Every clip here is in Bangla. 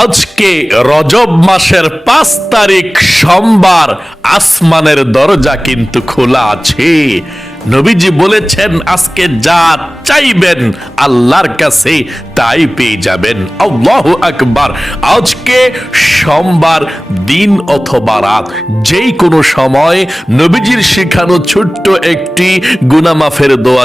আজকে রজব মাসের পাঁচ তারিখ সোমবার আসমানের দরজা কিন্তু খোলা আছে। নবীজি বলেছেন, আজকে যা চাইবেন আল্লাহর কাছে তাই পেয়ে যাবেন। আল্লাহ আকবার। আজকে সোমবার দিন অথবা রাত যেই কোনো সময় নবীজির শেখানো ছোট্ট একটি গুনামাফের দোয়া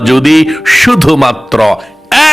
যদি শুধুমাত্র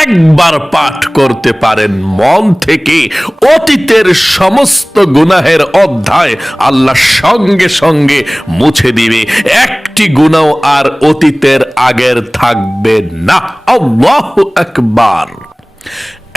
একবার পাঠ করতে পারেন মন থেকে অতীতের সমস্ত গুনাহের অধ্যায় আল্লাহ সঙ্গে সঙ্গে মুছে দিবে। একটি গুনাও আর অতীতের আগের থাকবে না। আল্লাহ একবার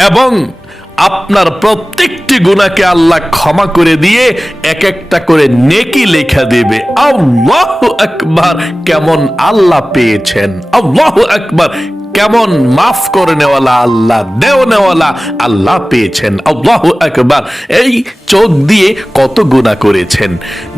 এবং আপনার প্রত্যেকটি গুণাকে আল্লাহ ক্ষমা করে দিয়ে এক একটা করে নেকি লেখা দেবে। আল্লাহ আকবার। কেমন আল্লাহ পেয়েছেন। আল্লাহ আকবার। কেমন মাফ করে নেওয়ালা, আল্লাহ দেও নেওয়ালা, আল্লাহ পেয়েছেন। আল্লাহ আকবার। এই চোখ দিয়ে কত গুণা করেছেন।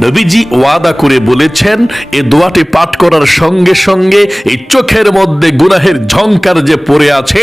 নবীজি ওয়াদা করে বলেছেন, এ দোয়াটি পাঠ করার সঙ্গে সঙ্গে এই চোখের মধ্যে গুনাহের ঝংকার যে পড়ে আছে,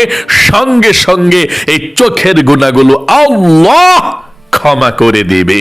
সঙ্গে সঙ্গে এই চোখের গুণাগুলো আল্লাহ ক্ষমা করে দেবে।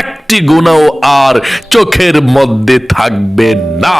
একটি গুণাও আর চোখের মধ্যে থাকবে না।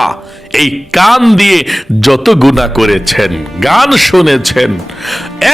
এই কান দিয়ে যত গুণা করেছেন, গান শুনেছেন,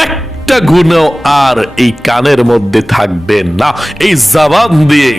একটা গুণাও আর এই কানের মধ্যে থাকবে না। এই জবান দিয়ে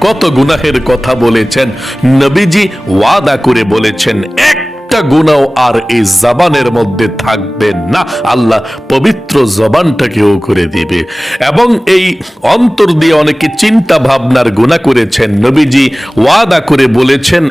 কত গুনাহের কথা বলেছেন, নবীজি ওয়াদা করে বলেছেন এক একটা গুণাও আর এই জবানের মধ্যে থাকবে না। আল্লাহ পবিত্র জবানটাকেও করে দিবে। এবং এই অন্তর দিয়ে অনেকে চিন্তা ভাবনার গুণা করেছেন, নবীজি ওয়াদা করে বলেছেন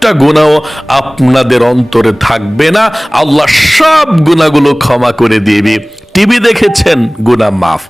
একটা গুণাও আপনাদের অন্তরে থাকবে না। আল্লাহ সব গুণাগুলো ক্ষমা করে দিবে। টিভি দেখেছেন? গুণা মাফ।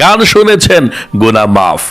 গান শুনেছেন? গুণা মাফ।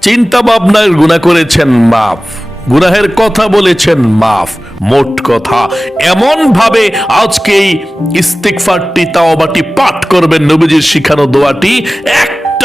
চিন্তা ভাবনার গুণা করেছেন? মাফ। গুনাহের কথা বলেছেন? মাফ। মোট কথা। এমন ভাবে আজকে ইস্তিকফারটি তাওবাটি পাঠ করবেন নবীজির শিখানো দোয়াটি।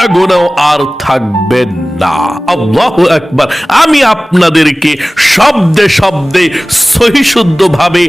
একটা গুণাও আর থাকবে না। আল্লাহ একবার আমি আপনাদেরকে শব্দে শব্দে সহিশুদ্ধ ভাবে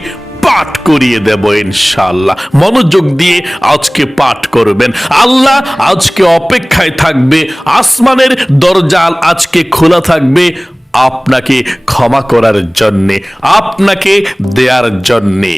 পাঠ করিয়ে দেব ইনশাআল্লাহ। মনোযোগ দিয়ে আজকে পাঠ করবেন। আল্লাহ আজকে অপেক্ষায় থাকবে। আসমানের দরজা আজকে খোলা থাকবে আপনাকে ক্ষমা করার জন্যে, আপনাকে দেয়ার জন্যে।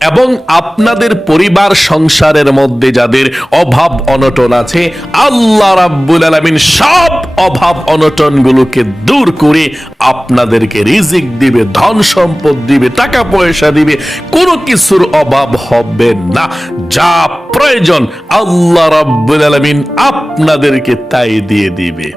এবং আপনাদের পরিবার সংসারের মধ্যে যাদের অভাব অনটন আছে, আল্লাহ রাব্বুল আলামিন সব অভাব অনটনগুলোকে দূর করে আপনাদেরকে রিজিক দিবে, ধন সম্পদ দিবে, টাকা পয়সা দিবে, কোনো কিছুর অভাব হবে না। যা প্রয়োজন আল্লাহ রাব্বুল আলামিন আপনাদেরকে তাই দিয়ে দিবে।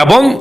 এবং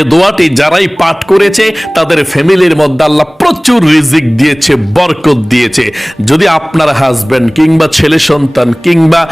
এ দোয়াটি যারাই পাঠ করেছে, তাদের ফ্যামিলির মধ্যে আল্লাহ প্রচুর রিজিক দিয়েছে, বরকত দিয়েছে। যদি আপনার হাজবেন্ড কিংবা ছেলে সন্তান কিংবা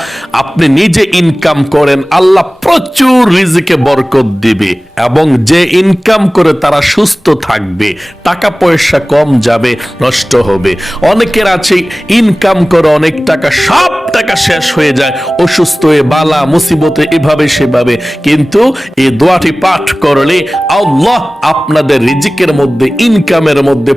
আপনি নিজে ইনকাম করেন, আল্লাহ প্রচুর রিজিকে বরকত দিবে এবং যে ইনকাম করে তারা সুস্থ থাকবে, টাকা পয়সা কম যাবে, নষ্ট হবে। অনেকের আছে ইনকাম করে অনেক টাকা, সব টাকা শেষ হয়ে যায়, অসুস্থ হয়ে বালা, মুসিবতে এভাবে সেভাবে। কিন্তু এই দোয়াটি পাঠ করলে আল্লাহ আপনাদের রিজিকের মধ্যে ইনকামের মধ্যে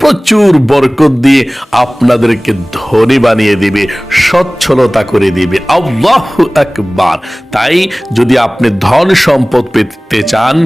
প্রচুর বরকত দিয়ে আপনাদেরকে ধনী বানিয়ে দিবে, সচ্ছলতা করে দিবে। আল্লাহ একবার তাই যদি আপনি ধন সম্পদ পেতে চান,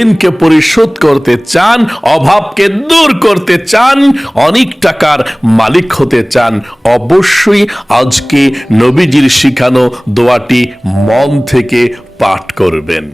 ঋণকে পরিশোধ করতে চান, অভাবকে দূর করতে চান, অনেক টাকার মালিক হতে চান, অবশ্যই আজকে নবীজির শিখানো দোয়াটি মন থেকে পাঠ করবেন।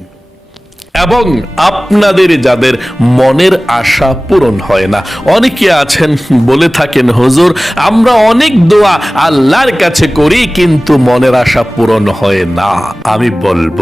এবং আপনাদের যাদের মনের আশা পূরণ হয় না। অনেকে আছেন, বলে থাকেন, হুজুর, আমরা অনেক দোয়া আল্লাহর কাছে করি, কিন্তু মনের আশা পূরণ হয় না। আমি বলব,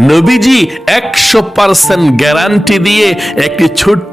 নবীজি, একশো পার্সেন্ট গ্যারান্টি দিয়ে একটি ছোট্ট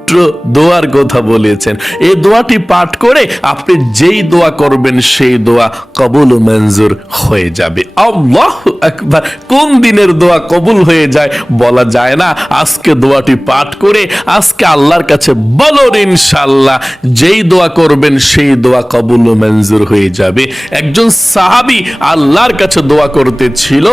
দোয়ার কথা বলেছেন। এই দোয়াটি পাঠ করে আপনি যেই দোয়া করবেন, সেই দোয়া কবুল মঞ্জুর হয়ে যাবে। আল্লাহ একবার কোন দিনের দোয়া কবুল হয়ে যায় বলা যায় না। আজকে দোয়াটি পাঠ করে আজকে আল্লাহর কাছে বলুন ইনশাল্লাহ যেই দোয়া করবেন, সেই দোয়া কবুল মঞ্জুর হয়ে যাবে। একজন সাহাবি আল্লাহর কাছে দোয়া করতে ছিল,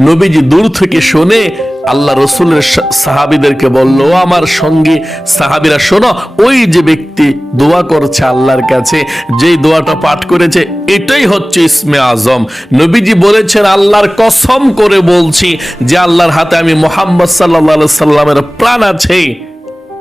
নবীজি দূর থেকে শুনে আল্লাহ রসুলের সাহাবিদেরকে বলল আমার সঙ্গী, সাহাবিরা, শোনো, ওই যে ব্যক্তি দোয়া করছে আল্লাহর কাছে যে দোয়াটা পাঠ করেছে, এটাই হচ্ছে ইসমে আজম। নবীজি বলেছেন, আল্লাহর কসম করে বলছি যে আল্লাহর হাতে আমি মোহাম্মদ সাল্লাহ সাল্লামের প্রাণ আছে।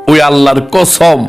ওই আল্লাহর কসম।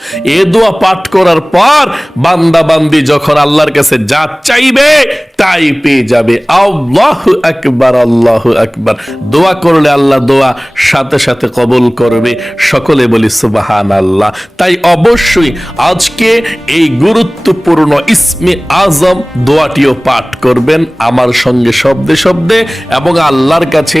এ দোয়া পাঠ করার পর বান্দা বান্দি যখন আল্লাহর কাছে যা চাইবে তাই পেয়ে যাবে। আল্লাহ আকবার আল্লাহ আকবার। দোয়া করলে আল্লাহ দোয়া সাথে সাথে কবুল করবে। সকলে বলি সুবাহান আল্লাহ তাই অবশ্যই আজকে এই গুরুত্বপূর্ণ ইসমে আজম দোয়াটিও পাঠ করবেন আমার সঙ্গে শব্দে শব্দে এবং আল্লাহর কাছে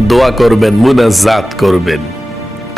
দোয়া করবেন, মুনাজাত করবেন।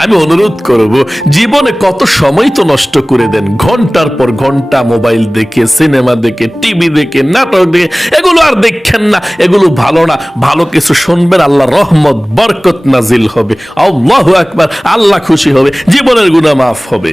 আমি অনুরোধ করব, জীবনে কত সময় তো নষ্ট করে দেন? ঘণ্টার পর ঘণ্টা মোবাইল দেখে, সিনেমা দেখে, টিভি দেখে, নাটক দেখে, এগুলো আর দেখছেন না, এগুলো ভালো না। ভালো কিছু শুনবেন, আল্লাহ রহমত, বরকত নাজিল হবে। আল্লাহ একবার আল্লাহ খুশি হবে, জীবনের গুণা মাফ হবে।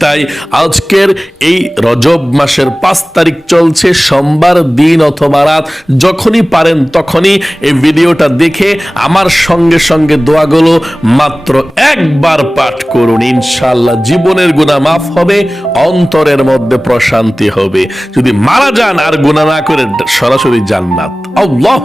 তাই আজকের এই রজব মাসের পাঁচ তারিখ চলছে, সোমবার দিন অথবা রাত, যখনই পারেন তখনই এই ভিডিওটা দেখে আমার সঙ্গে সঙ্গে দোয়াগুলো মাত্র একবার পাঠ করুন। ইনশাল্লাহ জীবনের গুণা মাফ হবে, অন্তরের মধ্যে প্রশান্তি হবে। যদি মারা যান আর গুণা না করে, সরাসরি জান্নাত। আল্লাহ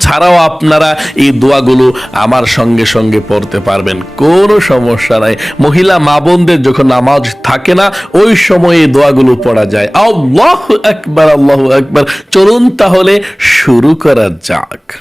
ছাড়াও আপনারা এই দোয়াগুলো আমার সঙ্গে সঙ্গে পড়তে পারবেন। কোনো সমস্যা নাই। মহিলা বোনদের যখন নামাজ থাকে না, ওই সময় দোয়াগুলো পড়া যায়। আল্লাহ একবার আল্লাহ একবার চলুন তাহলে শুরু করা যাক।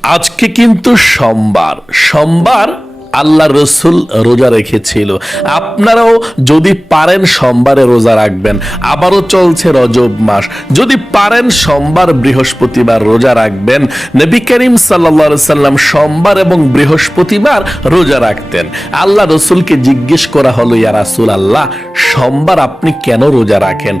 আজকে কিন্তু সোমবার। সোমবার আল্লাহ রসুল রোজা রেখেছিল। আপনারাও যদি পারেন সোমবারে রোজা রাখবেন। আবারও চলছে রজব মাস। যদি পারেন সোমবার বৃহস্পতিবার রোজা রাখবেন। নবী করিম সাল্লা সাল্লাম সোমবার এবং বৃহস্পতিবার রোজা রাখতেন। আল্লাহ রসুলকে জিজ্ঞেস করা হলো, ইয়া রাসুল আল্লাহ সোমবার আপনি কেন রোজা রাখেন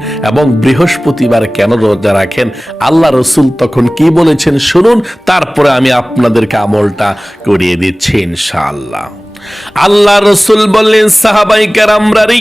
এবং বৃহস্পতিবার কেন রোজা রাখেন? আল্লাহ রসুল তখন কি বলেছেন শুনুন, তারপরে আমি আপনাদেরকে আমলটা করিয়ে দিচ্ছি ইনশাআল্লাহ। আল্লাহ রসুল বললেন, সাহাবাই কারামরারি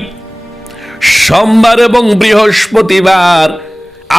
সোমবার এবং বৃহস্পতিবার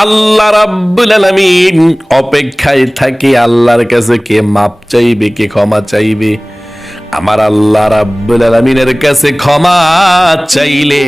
আল্লাহ রাব্বুল আলামিন অপেক্ষায় থাকি, আল্লাহর কাছে কে মাপ চাইবে, কে ক্ষমা চাইবে। আমার আল্লাহ রাব্বুল আলামিনের কাছে ক্ষমা চাইলে,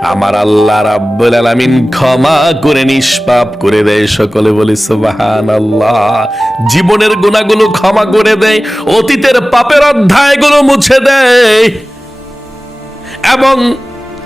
আমার আল্লাহ রাব্বুল আলামিন ক্ষমা করে নিষ্পাপ করে দেয়। সকলে বলি, সুবহানাল্লাহ। জীবনের গুনাহগুলো ক্ষমা করে দেয়, অতীতের পাপের অধ্যায়গুলো মুছে দেয়। এবং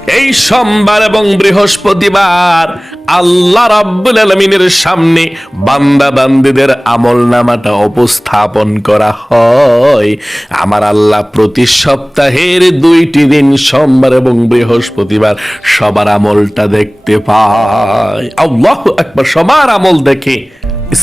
এই সোমবার এবং বৃহস্পতিবার আল্লাহ রাব্বুল আলমিনের সামনে বান্দা বান্দিদের আমল নামাটা উপস্থাপন করা হয়। আমার আল্লাহ প্রতি সপ্তাহের দুইটি দিন, সোমবার এবং বৃহস্পতিবার সবার আমলটা দেখতে পায়। আল্লাহ একবার সবার আমল দেখে।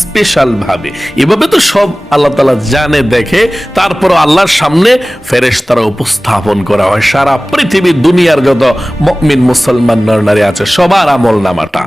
স্পেশাল ভাবে এভাবে তো সব আল্লাহ তালা জানে, দেখে তারপর আল্লাহর সামনে ফেরেশ তারা উপস্থাপন করা হয়। সারা পৃথিবীর দুনিয়ার যত মমিন, মুসলমান নর নারী আছে, সবার আমল নামাটা।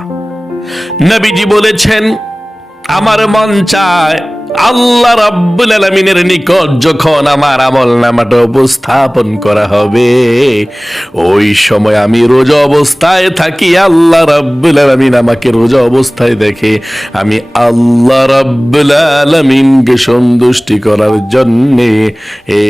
নবীজি বলেছেন, আমার মন চায় আল্লাহ রাব্বুল আলামিনের নিকট যখন আমার আমল নামাটা উপস্থাপন করা হবে, ওই সময় আমি রোজা অবস্থায় থাকি। আল্লাহ রাব্বুল আলামিন আমাকে রোজা অবস্থায় দেখে আমি আল্লাহ রাব্বুল আলামিনকে সন্তুষ্টি করার জন্যে এ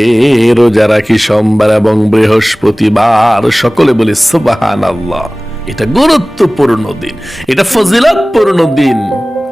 রোজা রাখি। সোমবার এবং বৃহস্পতিবার সকলে বলি, সুবহানাল্লাহ। এটা গুরুত্বপূর্ণ দিন, এটা ফজিলতপূর্ণ দিন।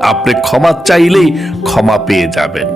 আপনি ক্ষমা চাইলেই ক্ষমা পেয়ে যাবেন।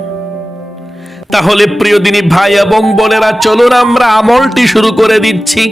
তাহলে প্রিয় দিনী ভাই এবং বোনেরা, চলুন আমরা আমলটি শুরু করে দিচ্ছি।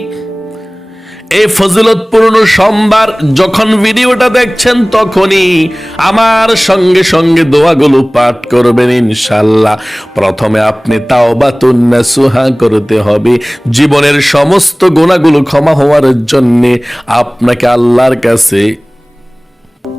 এই ফজিলতপূর্ণ সোমবার যখন ভিডিওটা দেখছেন, তখনই আমার সঙ্গে সঙ্গে দোয়াগুলো পাঠ করবেন ইনশাল্লাহ প্রথমে আপনি তাওবাতুন্না সুহা করতে হবে। জীবনের সমস্ত গুণাগুলো ক্ষমা হওয়ার জন্যে আপনাকে আল্লাহর কাছে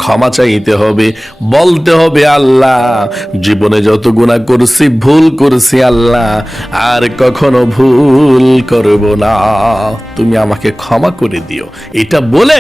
ক্ষমা চাইতে হবে, বলতে হবে আল্লাহ, জীবনে যত গুণা করছি, ভুল করছি আল্লাহ, আর কখনো ভুল করব না। তুমি আমাকে ক্ষমা করে দিও। এটা বলে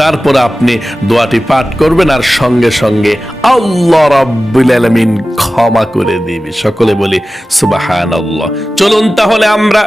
তারপর আপনি দোয়াটি পাঠ করবেন আর সঙ্গে সঙ্গে আল্লাহ রাব্বুল আলামিন ক্ষমা করে দিবে। সকলে বলি, সুবহানাল্লাহ। চলুন তাহলে আমরা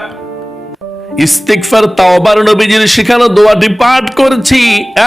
ইস্তিকফার তাওবার নবীজির শেখানো দোয়াটি পাঠ করছি।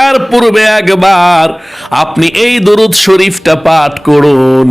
এর পূর্বে একবার আপনি এই দরুদ শরীফটা পাঠ করুন।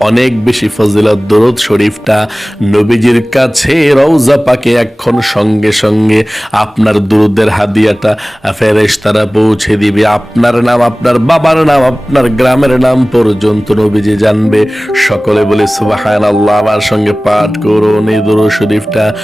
অনেক বেশি ফজিলত দরুদ শরীফটা নবীজির কাছে রওজা পাকে এখন সঙ্গে সঙ্গে আপনার দুরুদের হাদিয়াটা ফেরেশ তারা পৌঁছে দিবে। আপনার নাম, আপনার বাবার নাম, আপনার গ্রামের নাম পর্যন্ত নবীজি জানবে। সকলে বলে সুবাহান আল্লাহ আমার সঙ্গে পাঠ করুন এই দুরুদ শরীফটা।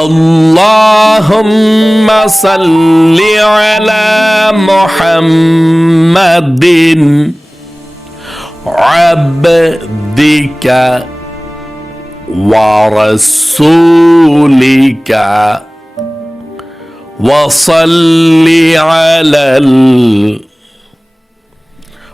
আল্লাহুম্মা সাল্লি আলা মুহাম্মাদিন عبدك ورسولك. وصل على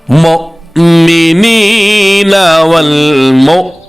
المؤمنين والمؤمنات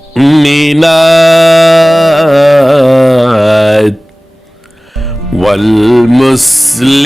والمسلمين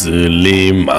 মুসলিমাত।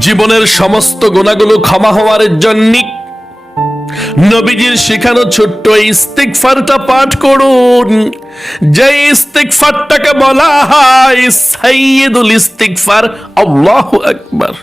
জীবনের সমস্ত গোনাগুলো ক্ষমা হওয়ার জন্য নবীজির শেখানো ছোট্ট ইস্তিকফারটা পাঠ করুন। যে ইস্তিকফারটাকে বলা হয় সাইয়েদুল ইস্তিকফার আল্লাহু আকবার।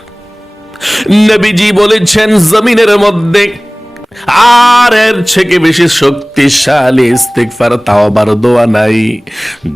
নবীজি বলেছেন, জমিনের মধ্যে আর এর থেকে বেশি শক্তিশালী ইস্তিগফার তাওবার দোয়া নাই।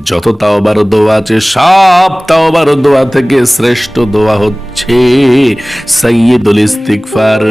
যত তাওবার দোয়া আছে, সব তাওবার দোয়া থেকে শ্রেষ্ঠ দোয়া হচ্ছে সাইয়েদুল ইস্তিকফার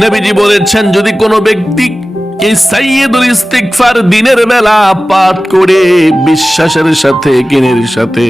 নবীজি বলেছেন, যদি কোনো ব্যক্তি এই সাইয়্যিদুল ইস্তিগফার দিনের বেলা পাঠ করে বিশ্বাসের সাথে কিনের সাথে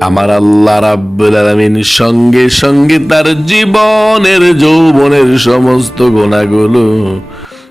আমার আল্লাহ রাব্বুল আলামিন সঙ্গে সঙ্গে তার জীবনের, যৌবনের সমস্ত গুণাগুলো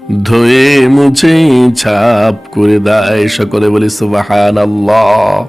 ধুয়ে মুছে ছাপ করে দেয় সকলে বলি সুবাহান আল্লাহ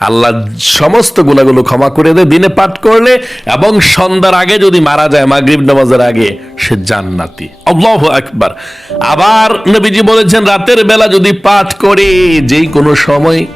আল্লাহ সমস্ত গুণাগুলো ক্ষমা করে দেয়, দিনে পাঠ করলে এবং সন্ধ্যার আগে যদি মারা যায়, মাগরিব নামাজের আগে, সে জান্নাতি। আল্লাহ আকবার। আবার নবীজি বলেছেন, রাতের বেলা যদি পাঠ করে, যেই কোনো সময়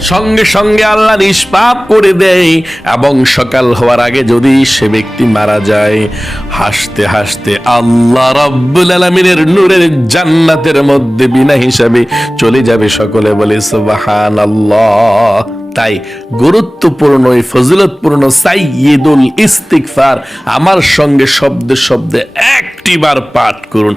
সঙ্গে সঙ্গে আল্লাহ নিষ্পাপ করে দেয় এবং সকাল হওয়ার আগে যদি সে ব্যক্তি মারা যায়, হাসতে হাসতে আল্লাহ রব্বুল আলমিনের নূরের জান্নাতের মধ্যে বিনা হিসাবে চলে যাবে সকলে বলে সুবাহান আল্লাহ তাই গুরুত্বপূর্ণ এই ফজিলতপূর্ণ সাইয়্যিদুল ইস্তিগফার আমার সঙ্গে শব্দে শব্দে একটিবার পাঠ করুন।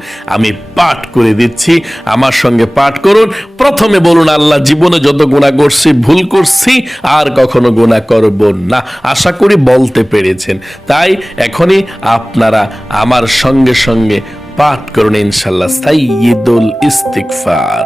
আমি পাঠ করে দিচ্ছি, আমার সঙ্গে পাঠ করুন। প্রথমে বলুন, আল্লাহ জীবনে যত গুণা করছি, ভুল করছি, আর কখনো গুণা করব না। আশা করি বলতে পেরেছেন। তাই এখনই আপনারা আমার সঙ্গে সঙ্গে পাঠ করুন ইনশাল্লাহ সাইয়্যিদুল ইস্তিগফার।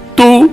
tu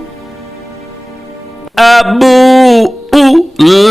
abu'u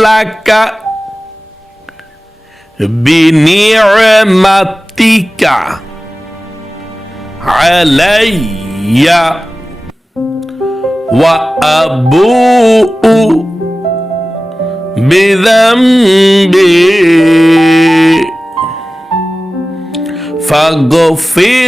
laka bini'matika alayya wa abu'u bidhambi.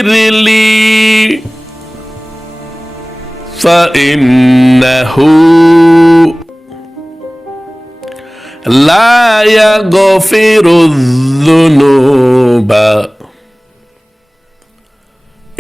Fagofirili فإنه لا يغفر الذنوب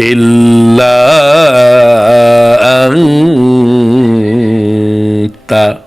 إلا أنت.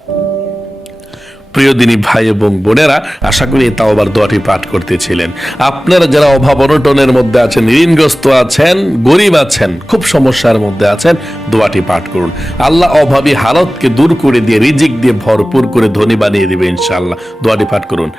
প্রিয় দিনী ভাই এবং বোনেরা আশা করি তাও আবার দোয়াটি পাঠ করতেছিলেন আপনারা যারা অভাব অনটনের মধ্যে আছেন ঋণগ্রস্ত আছেন গরিব আছেন খুব সমস্যার মধ্যে আছেন দোয়াটি পাঠ করুন আল্লাহ অভাবী হালতকে দূর করে দিয়ে রিজিক দিয়ে ভরপুর করে ধনী বানিয়ে দিবে ইনশাআল্লাহ দোয়াটি পাঠ করুন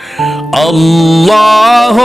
আল্লাহ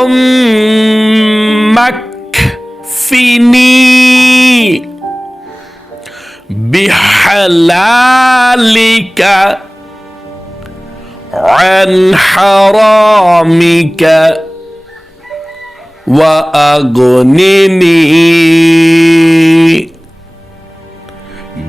فيني بحلالك عن حرامك وأغنني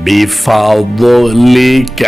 بفضلك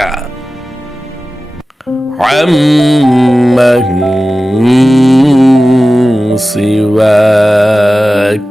عمن سواك.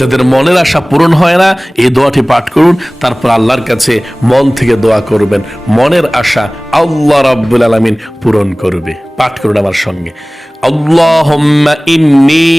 যাদের মনের আশা পূরণ হয় না, এই দোয়াটি পাঠ করুন, তারপর আল্লাহর কাছে মন থেকে দোয়া করবেন। মনের আশা আল্লাহ রাব্বুল আলামিন পূরণ করবে। পাঠ করুন আমার সঙ্গে। আল্লাহুম্মা ইন্নি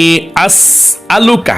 আসআলুকা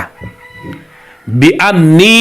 বিআন্নি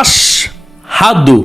আশহাদু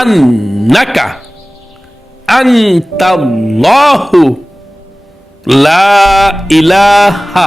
আন্নাকা আনতাল্লাহু লা ইলাহা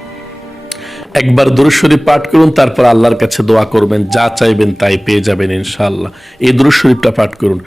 একবার দুরুশ্বরী পাঠ করুন তারপর আল্লাহর কাছে দোয়া করবেন যা চাইবেন তাই পেয়ে যাবেন ইনশাআল্লাহ এই দুরুশ্বরীফটা পাঠ করুন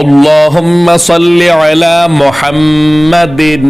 আল্লাহুম্মা সাল্লি আলা মুহাম্মাদিন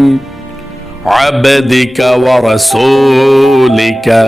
আবদিকা ওয়া রাসূলিকা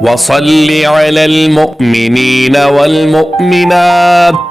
وصل على المؤمنين والمؤمنات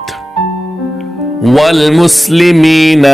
والمسلمين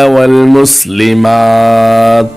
والمسلمات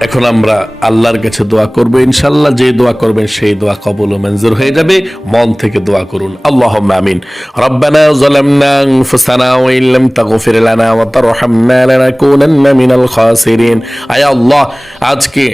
এখন আমরা আল্লাহর কাছে দোয়া করব ইনশাল্লাহ যে দোয়া করবেন সেই দোয়া কবল মঞ্জুর হয়ে যাবে। মন থেকে দোয়া করুন। আল্লাহ আমিন। রব্বানা যালামনা আনফুসানা ওয়া ইল্লাম তাগফির লানা ওয়া তারহামনা লানাকুনান্না মিনাল খাসিরিন। আয় আল্লাহ, আজকে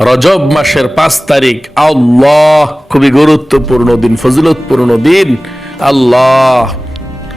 রজব মাসের পাঁচ তারিখ। আল্লাহ, খুবই গুরুত্বপূর্ণ দিন, ফজিলতপূর্ণ দিন। আল্লাহ,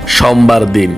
সোমবার দিন।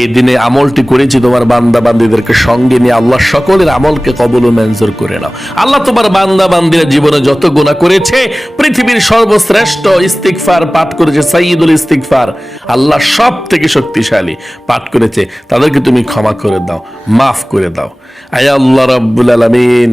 এই দিনে আমলটি করেছি তোমার বান্দা বান্দিদেরকে সঙ্গে নিয়ে। আল্লাহ সকলের আমলকে কবল ও মঞ্জুর করে নাও। আল্লাহ তোমার বান্দা বান্দিরা জীবনে যত গুণা করেছে, পৃথিবীর সর্বশ্রেষ্ঠ ইস্তিকফার পাঠ করেছে সাইদুল ইস্তিকফার আল্লাহ সব থেকে শক্তিশালী পাঠ করেছে। তাদেরকে তুমি ক্ষমা করে দাও, মাফ করে দাও। আয় আল্লাহ রাব্বুল আলামিন।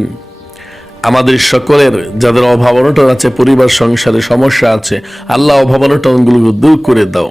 আমাদের সকলের যাদের অভাব অনটন আছে, পরিবার, সংসারে সমস্যা আছে, আল্লাহ অভাব অনটনগুলো দূর করে দাও।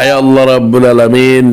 আয় আল্লাহ রাব্বুল আলামিন।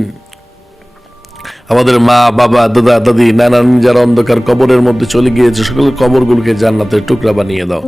আমাদের মা, বাবা, দাদা, দাদি নানান যারা অন্ধকার কবরের মধ্যে চলে গিয়েছে সকলের কবরগুলোকে জান্নাতের টুকরা বানিয়ে দাও।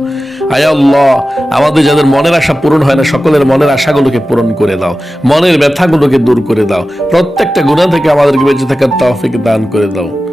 আয়াল্লাহ আমাদের যাদের মনের আশা পূরণ হয় না, সকলের মনের আশাগুলোকে পূরণ করে দাও। মনের ব্যথাগুলোকে দূর করে দাও। প্রত্যেকটা গুণা থেকে আমাদেরকে বেঁচে থাকার তৌফিক দান করে দাও।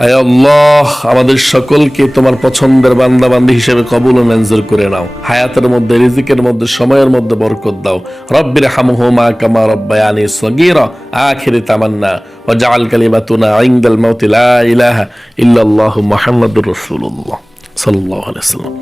আয় আল্লাহ, আমাদের সকলকে তোমার পছন্দের বান্দাবান্দি হিসেবে কবুল ও মঞ্জুর করে নাও। হায়াতের মধ্যে, রিজিকের মধ্যে, সময়ের মধ্যে বরকত দাও। রব্বির হামহুমা কামা রব্বায়ানি সগীরা, আখিরি তামান্না, ওয়া জাআল কালিমাতুনা ইনদাল মাউতি লা ইলাহা ইল্লাল্লাহু মুহাম্মাদুর রাসূলুল্লাহ। সাল্লাম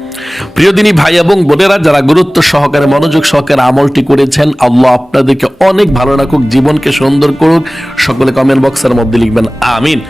প্রিয় দিনী ভাই এবং বোনেরা, যারা গুরুত্ব সহকারে, মনোযোগ সহকারে আমলটি করেছেন, আল্লাহ আপনাদেরকে অনেক ভালো রাখুক, জীবনকে সুন্দর করুক। সকলে কমেন্ট বক্সের মধ্যে লিখবেন, আমিন।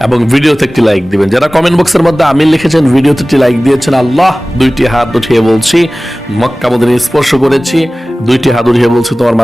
এবং ভিডিওতে একটি লাইক দিবেন। যারা কমেন্ট বক্সের মধ্যে আমিন লিখেছেন, ভিডিওতে একটি লাইক দিয়েছেন, আল্লাহ দুইটি হাত উঠিয়ে বলছি, মক্কা স্পর্শ করেছি, দুইটি হাত উঠিয়ে বলছি, তোমার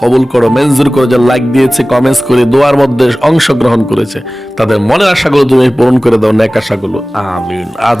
কবুল করো, মঞ্জুর করো, যারা লাইক দিয়েছে কমেন্টস করে, দোয়ার মধ্যে অংশগ্রহণ করেছে, তাদের মনের আশাগুলো তুমি পূরণ করে দাও ন্যাক আশাগুলো। আমিন। আজ